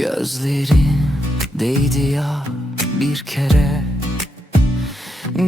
Gözlerin değdi ya bir kere.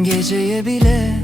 Geceye bile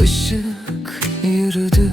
ışık yürüdü.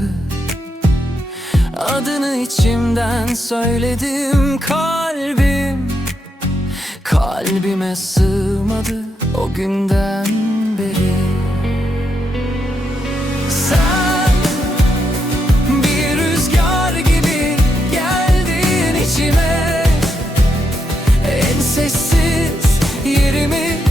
Adını içimden söyledim kalbim Kalbime sığmadı o günden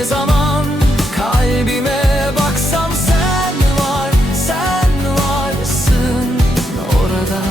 Ne zaman kalbime baksam sen var, sen varsın. Orada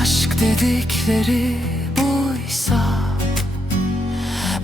Aşk dedikleri buysa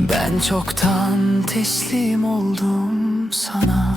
Ben çoktan teslim oldum sana.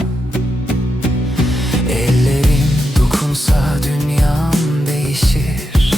Ellerin dokunsa dünyam değişir.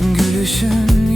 Gülüşün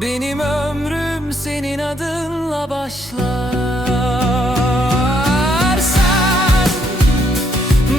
Benim ömrüm senin adınla başlar. Sen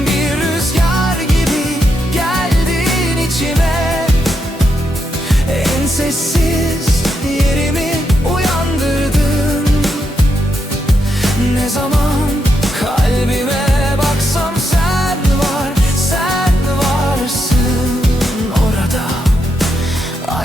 bir rüzgar gibi geldin içime. En sessiz yerimi uyandırdın. Ne zaman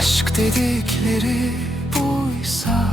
Aşk dedikleri buysa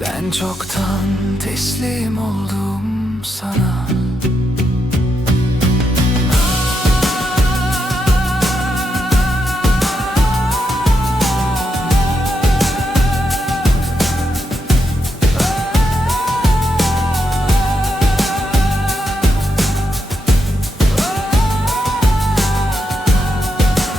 Ben çoktan teslim oldum sana.